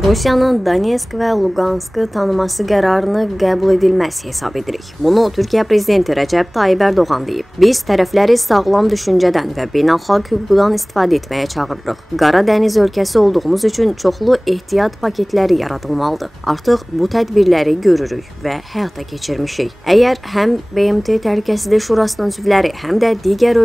Rusiyanın Donetsk və Luqanskı tanıması qərarını qəbul edilməz hesab edirik. Bunu Türkiyə prezidenti Rəcəb Tayyib Ərdoğan deyib. Biz tərəfləri sağlam düşüncədən və beynəlxalq hüquqdan istifadə etməyə çağırırıq. Qara dəniz ölkəsi olduğumuz üçün çoxlu ehtiyat paketləri yaradılmalıdır. Artıq bu tədbirləri görürük və həyata keçirmişik. Əgər həm BMT Təhlükəsizlik Şurasının üzvləri, həm də digər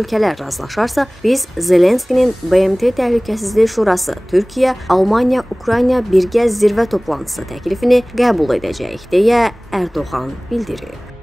ölkələr razılaşarsa, biz Zelenskinin BMT Təhlükəsizlik Şurası, Türkiyə, Almaniya, Ukrayna bir birgə zirvə toplantısı təklifini qəbul edəcəyik deyə Ərdoğan bildirib.